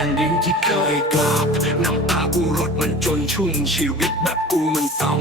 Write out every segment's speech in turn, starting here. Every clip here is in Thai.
ผ่นดินที่เคยกราบน้ำตากูรดมันจนชุ่มชีวิตแบบกูมันต้อง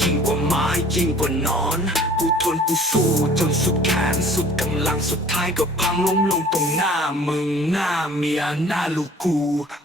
ยิ่งกว่าไม้ยิ่งกว่านอน กูทนกูสู้จนสุดแขนสุดกำลังสุดท้ายก็พังล้มลงตรงหน้ามึงหน้าเมียหน้าลูกกู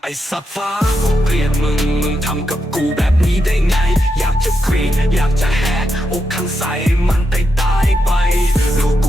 ไอ้สัตว์ฟ้าเกลียดมึงมึงทำกับกูแบบนี้ได้ไง อยากจะกรีดอยากจะแหกอกข้างใสมันตายตายไปลูก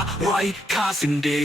มันชั่วช้าไร้ค่าสิ้นดี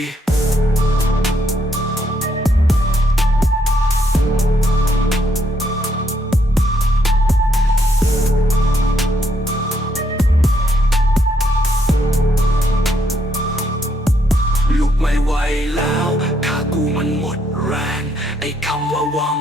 ลุกไม่ไหวแล้วถ้ากูมันหมดแรงไอ้คำว่าวัง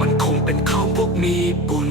มันคงเป็นของพวกมีบุญ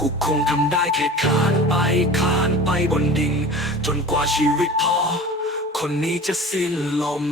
กูคงทำได้แค่คานไปคานไปบนดิ่ง จนกว่าชีวิตพอ คนนี้จะสิ้นลม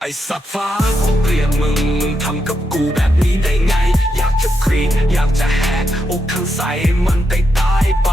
ไอ้สัตว์ฟ้ากูเปลียนมึง มึงทำกับกูแบบนี้ได้ไง อยากจะกรีดอยากจะแหกอกข้างใสมันไปตายไป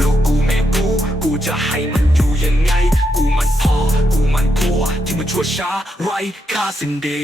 ลูกกูแม่กู กูจะให้มันอยู่ยังไง กูมันพอ กูมันผัวที่มันชั่วช้า ไร้ค่าสิ้นดี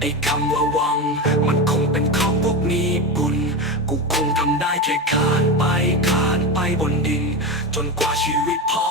ไอ้คำว่าวัง มันคงเป็นของพวกมีบุญ กูคงทำได้แค่คลานไปคลานไปบนดิน จนกว่าชีวิตพอ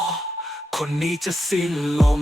คนนี้จะสิ้นลม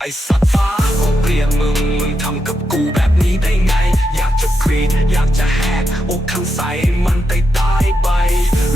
ไอ้สัตว์ฟ้ากูเกลียดมึง มึงทำกับกูแบบนี้ได้ไง อยากจะกรีด อยากจะแหกอกข้างใส่มันตายตายไป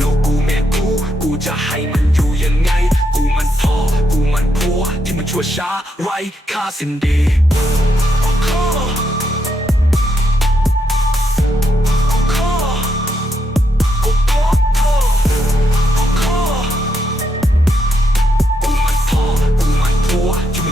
ลูกกูแม่กู กูจะให้มันอยู่ยังไง กูมันพอกูมันผัวที่มันชั่วช้าไร้ค่าสิ้นดี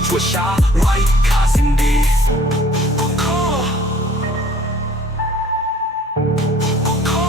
ชั่วช้าไร้ค่าสิ้นดีกูขอกูขอ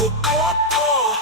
กูขอโทษ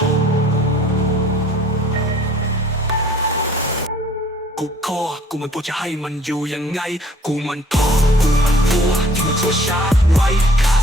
กูขอกูมันผัวจะให้มันอยู่ยังไง กูมันพ่อกูมันผัวที่มันชั่วช้าไร้ค่า